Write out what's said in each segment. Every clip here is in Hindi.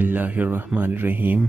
बिस्मिल्लाहिर्रहमानिर्रहीम।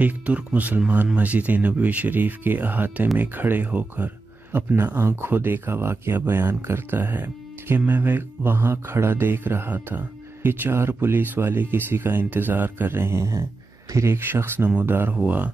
एक तुर्क मुसलमान मस्जिद नबी शरीफ के अहाते में खड़े होकर अपना आँखों देखा वाक़ बयान करता है कि मैं वह वहाँ खड़ा देख रहा था कि चार पुलिस वाले किसी का इंतज़ार कर रहे हैं। फिर एक शख्स नमोदार हुआ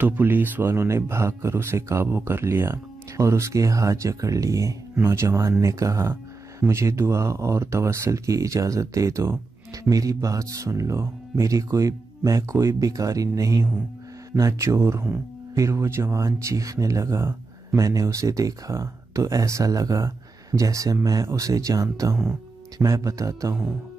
तो पुलिस वालों ने भागकर उसे काबू कर लिया और उसके हाथ जकड़ लिए। नौजवान ने कहा, मुझे दुआ और तवसल की इजाज़त दे दो। मेरी बात सुन लो। मेरी कोई, मैं कोई बिकारी नहीं हूँ, ना चोर हूँ। फिर वो जवान चीखने लगा, मैंने उसे देखा तो ऐसा लगा जैसे मैं उसे जानता हूँ। मैं बताता हूँ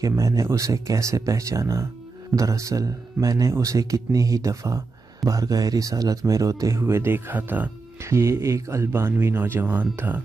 कि मैंने उसे कैसे पहचाना। दरअसल मैंने उसे कितनी ही दफ़ा बारगाह रिसालत में रोते हुए देखा था। ये एक अल्बानवी नौजवान था,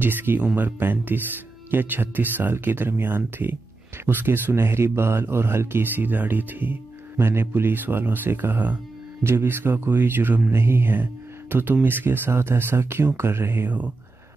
जिसकी उम्र पैंतीस या छत्तीस साल के दरमियान थी। उसके सुनहरी बाल और हल्की सी दाढ़ी थी। मैंने पुलिस वालों से कहा, जब इसका कोई जुर्म नहीं है तो तुम इसके साथ ऐसा क्यों कर रहे हो?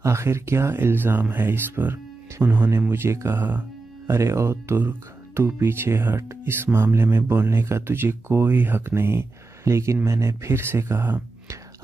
आखिर क्या इल्ज़ाम है इस पर? उन्होंने मुझे कहा, अरे ओ तुर्क, तू पीछे हट। इस मामले में बोलने का तुझे कोई हक नहीं। लेकिन मैंने फिर से कहा,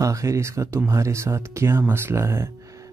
आखिर इसका तुम्हारे साथ क्या मसला है?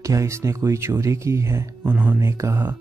क्या इसने कोई चोरी की है? उन्होंने कहा,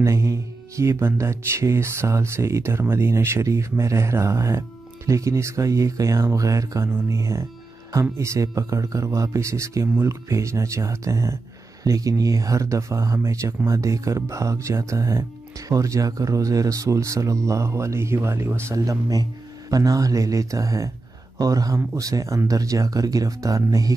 नहीं ये बंदा छः साल से इधर मदीना शरीफ में रह रहा है, लेकिन इसका ये कयाम गैर कानूनी है। हम इसे पकड़कर वापस इसके मुल्क भेजना चाहते हैं, लेकिन ये हर दफ़ा हमें चकमा देकर भाग जाता है और जाकर रोज़े रसूल सल्लल्लाहु अलैहि वसल्लम में पनाह ले लेता है और हम उसे अंदर जाकर गिरफ़्तार नहीं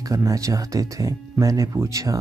करना चाहते थे। मैंने पूछा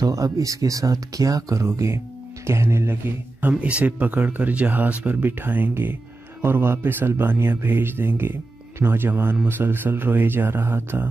तो अब इसके साथ क्या करोगे? कहने लगे, हम इसे पकड़कर जहाज़ पर बिठाएँगे और वापस अल्बानिया भेज देंगे। नौजवान मुसलसल रोए जा रहा था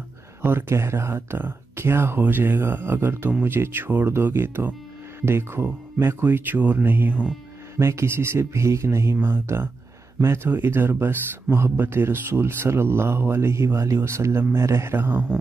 और कह रहा था, क्या हो जाएगा अगर तुम मुझे छोड़ दोगे तो? देखो, मैं कोई चोर नहीं हूँ, मैं किसी से भीख नहीं माँगता। मैं तो इधर बस मोहब्बत रसूल सल्लल्लाहु अलैहि वसल्लम में रह रहा हूँ।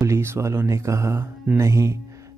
पुलिस वालों ने कहा, नहीं,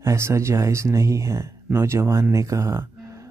ऐसा जायज़ नहीं है। नौजवान ने कहा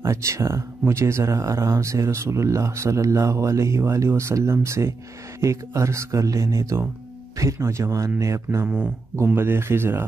अच्छा मुझे ज़रा आराम से रसूलुल्लाह सल्लल्लाहु अलैहि वसल्लम से एक अर्ज़ कर लेने दो। फिर नौजवान ने अपना मुँह गुंबद खजरा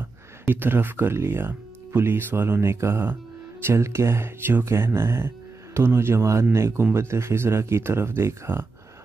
की तरफ़ कर लिया। पुलिस वालों ने कहा, चल क्या है जो कहना है। तो नौजवान ने गुंबद खजरा की तरफ़ देखा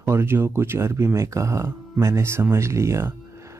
और जो कुछ अरबी में कहा, मैंने समझ लिया।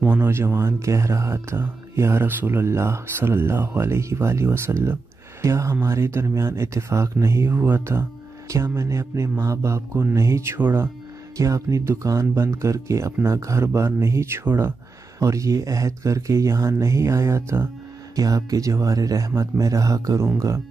वो नौजवान कह रहा था, या रसूलुल्लाह सल्लल्लाहु अलैहि वसल्लम क्या हमारे दरमियान इत्तेफाक नहीं हुआ था? क्या मैंने अपने माँ बाप को नहीं छोड़ा? क्या अपनी दुकान बंद करके अपना घर बार नहीं छोड़ा? और ये अहद करके यहाँ नहीं आया था कि आपके जवार रहमत में रहा करूँगा।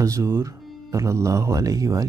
हजूर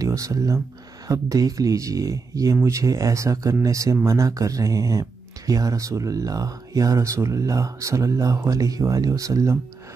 वसल्लम, अब देख लीजिए, ये मुझे ऐसा करने से मना कर रहे हैं। या रसूलुल्लाह या रसूलुल्लाह सल्लल्लाहु अलैहि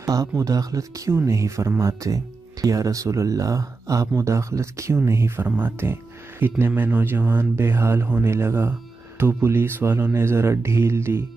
आप मुदाखलत क्यों नहीं फरमाते? या रसूलुल्लाह, आप मुदाखलत क्यों नहीं फरमाते? इतने में नौजवान बेहाल होने लगा। तो पुलिस वालों ने ज़रा ढील दी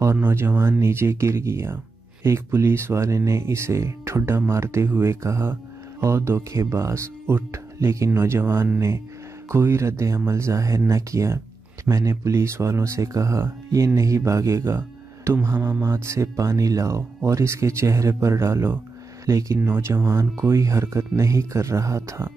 और नौजवान नीचे गिर गया। एक पुलिस वाले ने इसे ठुड्डा मारते हुए कहा और धोखेबाज, उठ। लेकिन नौजवान ने कोई रद्द अमल ज़ाहिर न किया। मैंने पुलिस वालों से कहा, ये नहीं भागेगा। तुम हमामात से पानी लाओ और इसके चेहरे पर डालो, लेकिन नौजवान कोई हरकत नहीं कर रहा था।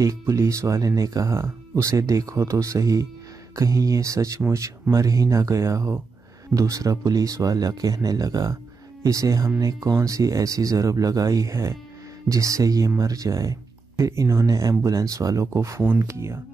एक पुलिस वाले ने कहा, उसे देखो तो सही, कहीं ये सचमुच मर ही ना गया हो। दूसरा पुलिस वाला कहने लगा, इसे हमने कौन सी ऐसी ज़रब लगाई है जिससे ये मर जाए? फिर इन्होंने एंबुलेंस वालों को फ़ोन किया।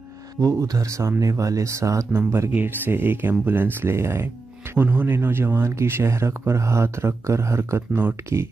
वो उधर सामने वाले सात नंबर गेट से एक एंबुलेंस ले आए। उन्होंने नौजवान की शहरक पर हाथ रखकर हरकत नोट की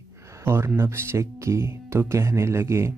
और नब्स चेक की तो कहने लगे,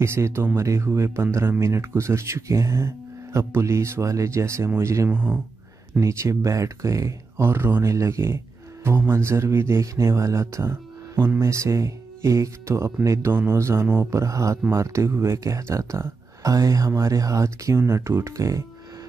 इसे तो मरे हुए पंद्रह मिनट गुजर चुके हैं। अब पुलिस वाले जैसे मुजरिम हो। नीचे बैठ गए और रोने लगे। वो मंजर भी देखने वाला था। उनमें से एक तो अपने दोनों जानों पर हाथ मारते हुए कहता था हाय हमारे हाथ क्यों न टूट गए?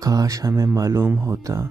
काश हमें मालूम होता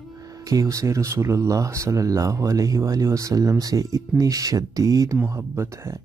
कि उसे रसूलुल्लाह सल्लल्लाहु अलैहि वसल्लम से इतनी शदीद मोहब्बत है।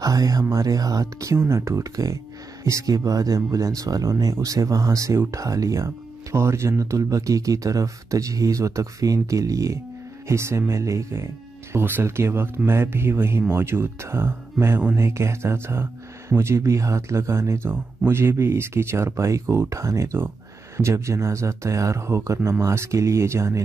हाय, हमारे हाथ क्यों ना टूट गए? इसके बाद एंबुलेंस वालों ने उसे वहाँ से उठा लिया और जन्नतुलबकी की तरफ़ तजहीज़ व तकफीन के लिए हिस्से में ले गए। गसल के वक्त मैं भी वहीं मौजूद था। मैं उन्हें कहता था, मुझे भी हाथ लगाने दो, मुझे भी इसकी चारपाई को उठाने दो। जब जनाजा तैयार होकर नमाज़ के लिए जाने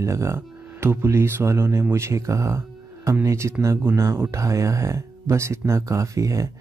लगा तो पुलिस वालों ने मुझे कहा, हमने जितना गुना उठाया है, बस इतना काफ़ी है।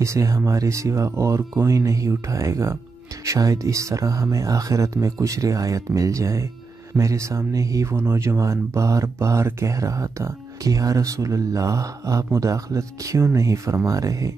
इसे हमारे सिवा और कोई नहीं उठाएगा। शायद इस तरह हमें आखिरत में कुछ रियायत मिल जाए। मेरे सामने ही वो नौजवान बार बार कह रहा था कि, या रसूलुल्लाह, आप मुदाखलत क्यों नहीं फरमा रहे?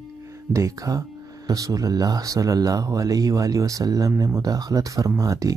देखा रसूलुल्लाह सल्लल्लाहु अलैहि वसल्लम ने मुदाखलत फरमा दी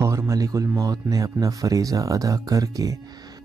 और मलिकुल मौत ने अपना फरीज़ा अदा करके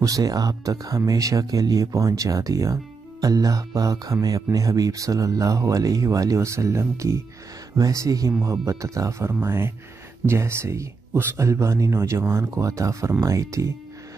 उसे आप तक हमेशा के लिए पहुँचा दिया। अल्लाह पाक हमें अपने हबीब सल्लल्लाहु अलैहि वसल्लम की वैसे ही मोहब्बत अता फरमाए, जैसे ही उस अल्बानी नौजवान को अता फरमाई थी।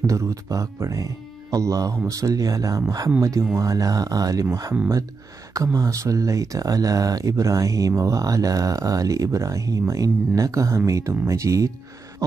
दरूद पाक पढ़ें। व अला आलि मुहम्मद कमा सल्लैत अला इब्राहीम व अला आलि इब्राहीम इन्नका हमीदुम मजीद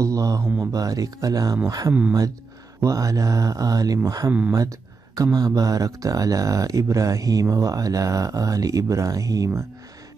अल्लाहुम्म बारिक अला मुहम्मद व अला आल मोहम्मद कमा बारकत अला इब्राहीम व अला आल इब्राहीम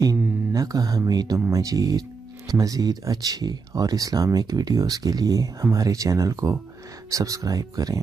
इन्नका हमीदुम मजीद मज़ीद अच्छी और इस्लामिक वीडियोस के लिए हमारे चैनल को सब्सक्राइब करें।